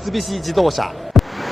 三菱自動車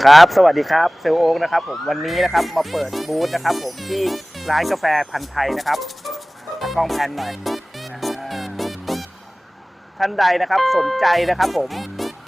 ครับ สวัสดีครับ เซลโอ๊กนะครับผม วันนี้นะครับ มาเปิดบูธนะครับผมที่ร้านกาแฟพันไทยนะครับตากล้องแพนหน่อยอท่านใดนะครับสนใจนะครับผม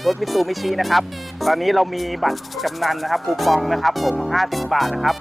รถมิตูมิชินะครับ ตอนนี้เรามีบัตรจำนันนะครับคูปองนะครับผม 50 บาทนะครับ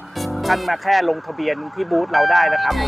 ท่านมาแค่ลงทะเบียนที่บูธเราได้นะครับผ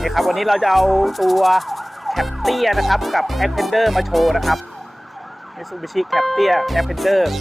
นี่ครับวันนี้เราจะเอาตัวแคปเตียนะครับกับแอคเพนเดอร์มาโชว์นะครับ มิซูบิชิแคปเตียแอปเพนเดอร์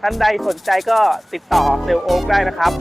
ท่านใดสนใจก็ติดต่อเซลโอ๊กได้นะครับ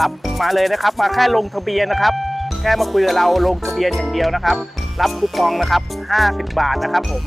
รับมาเลยนะครับ มาแค่ลงทะเบียนนะครับ แค่มาคุยกับเราลงทะเบียนอย่างเดียวนะครับ รับคูปองนะครับ 50 บาทนะครับ ผม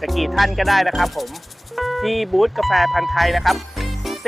จะกี่ท่านก็ได้นะครับ ผมที่บูธกาแฟพันธ์ไทยนะครับ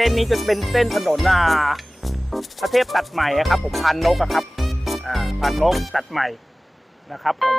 ส้นนี้จะเป็นเส้นถนนอ่าพระเทพตัดใหม่ครับ ผมพันนกครับอ่าพันนกตัดใหม่นะครับ ผม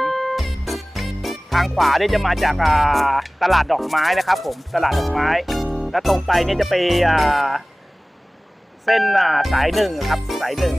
ทางขวาเนี่ยจะมาจากอ่าตลาดดอกไม้นะครับ ผมตลาดดอกไม้ แล้วตรงไปเนี่ยจะไปอ่าเส้นอ่าสายหนึ่งครับสายหนึ่ง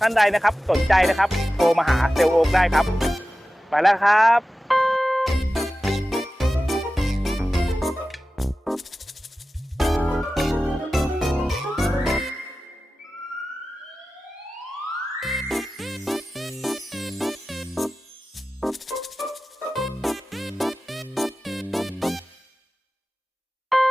ท่านใดนะครับสนใจนะครับ โทรมาหาเซลล์โอ๊กได้ครับ ไปแล้วครับ